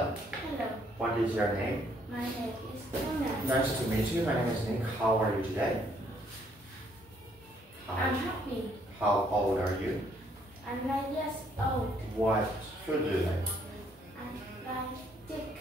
Hello, What is your name? my name is Luna. Nice to meet you. My name is Nick. How are you today? I'm How, happy. how old are you? I'm nine years old. What food do you like? I like dick.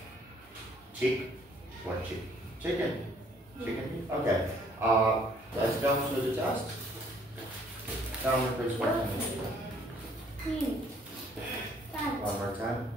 Chick? What chick? Chicken? Chicken? Okay. Uh, let's go through the test. Tell me please what? Cream. One more time.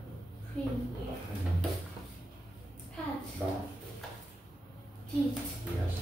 Cream. Teeth. Yes.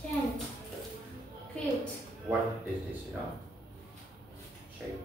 Tent. Quilt. What is this, you know? Shape.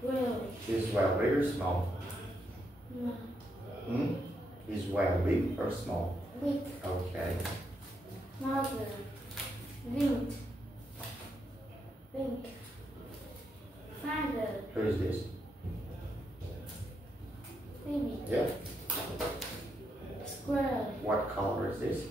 Well. Is well big or small? Ma. Hmm? Is well big or small? Wit. Okay. Mother. Wind. Wink. Father. Who is this? Baby. Yeah. Squirrel. What color is this?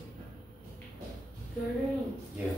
Green. Yeah.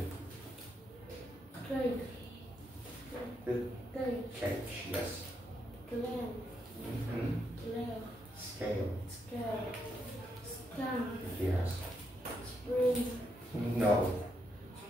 Grape. Good Grape. catch. Yes. Glen. Mm-hmm. Glare. Scale. Scale. Skunk. Yes. Spring. No.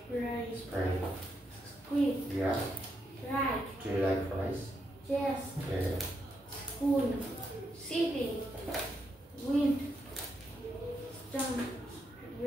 Spray. Spray. Squid. Yeah. Rag. Do you like rice? Yes. Yeah. Spoon. City. Wind. Stone.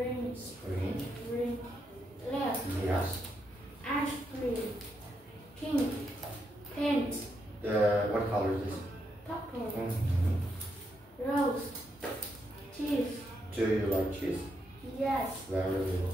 Spring. Rain. Left. Yes. Ice cream. Pink. Paint. The what color is this? Purple. Mm-hmm. Rose. Cheese. Do you like cheese? Yes. Very good.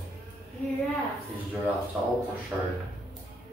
Giraffe. Is giraffe tall or short?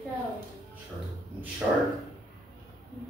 Joe. Short. Short. Mm.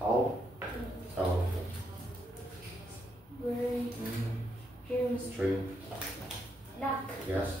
Tall. Mm. Tall. Green. Duck. Yes.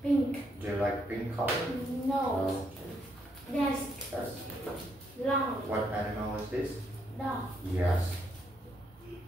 Pink. Do you like pink color? No. Desk. Yes. Long. What animal is this? Dog. Yes.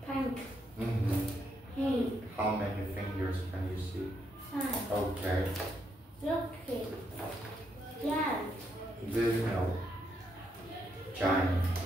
Pink. Mm-hmm. Pink. How many fingers can you see? Five. Okay. Giant. Good no. Giant. Giant.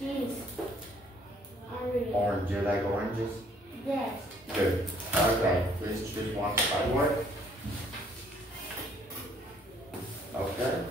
Orange. Orange. Do you like oranges? Yes. Good. Okay. Please choose one side word. Okay.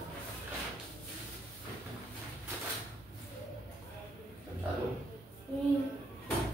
Title. We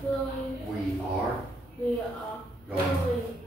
going. We are We are going going.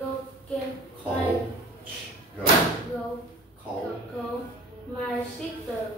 Go get my coach. Go. go Cold. go my sister.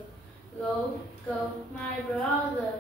Go go my brother.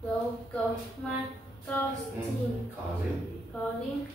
Go go my cousin. Mm. Cousin. Calling.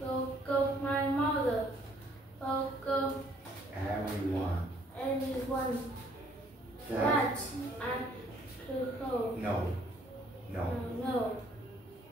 Go go my mother. Go go Everyone. everyone. That. I could go. No. No. No,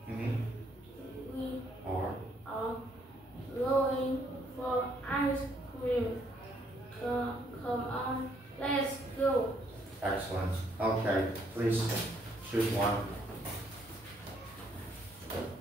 Mm-hmm. we Or. are going for ice cream. Come, come on, let's go. Excellent. Okay. Please choose one.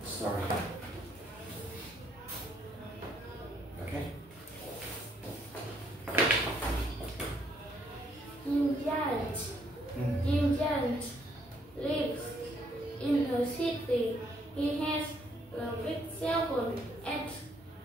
Sorry. Okay. Jim Giant, Mm. Giant lives in a city. He has a big cell phone and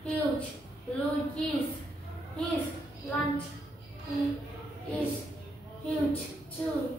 huge blue jeans. His lunch he is huge too.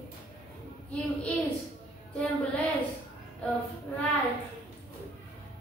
Jim is templates of rice,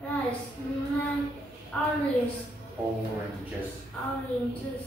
rice, nine orange, Oranges. oranges,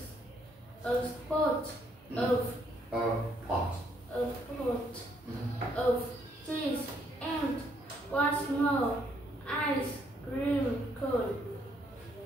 a spot Mm. of A pot. a pot Mm. of cheese and what's more ice cream cone.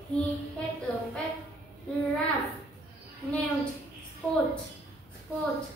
He had a pet giraffe named Spot. Spot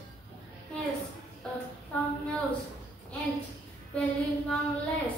has a long nose and very long legs.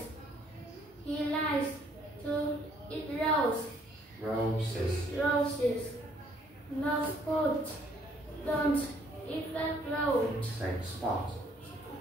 He likes to eat rose. Roses. Roses. No food. Don't eat that road. Thanks. Spots.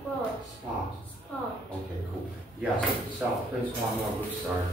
Spots. Spots. Spots. Okay, cool. Yes, so please one more book start.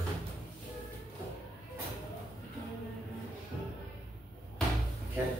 Okay.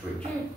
Treat. it.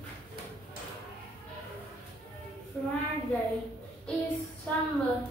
Friday is summer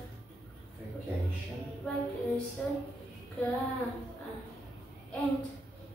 Vacation. vacation and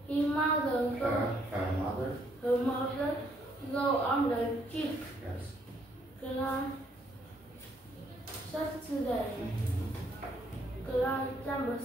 his mother Her, her mother. her mother go on the trip Yes. class Saturday mm-hmm. class numbers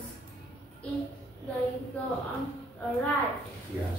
if they go on a ride. Yes.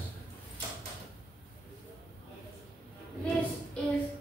This is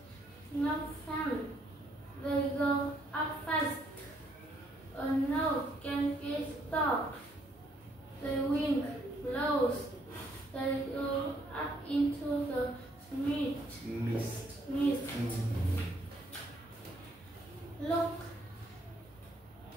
not fun. They go up fast. A note can get stopped. The wind blows. They go up into the mist. Mist. mist. Look,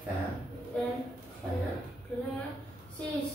Then then Claire. Claire sees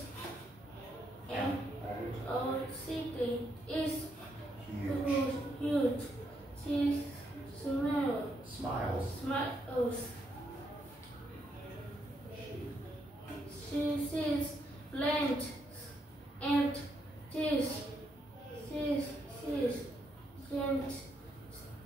an old city sees plants and trees. She sees giant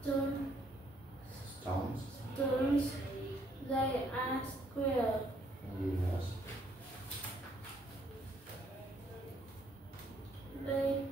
stone, Stones. stones. They are square. Yes. They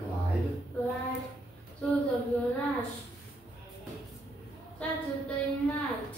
Glide. glide through the garage. Saturday night.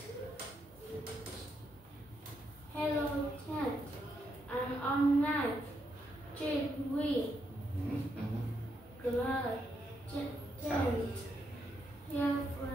Hello, cat. I'm on night. Treat we Mhm. Mhm. glide. Tent. Here for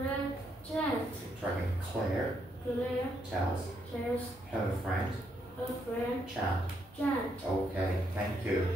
a tent. Dragon Claire Claire tells tells her friend A friend Chad. Tent. Okay, thank you.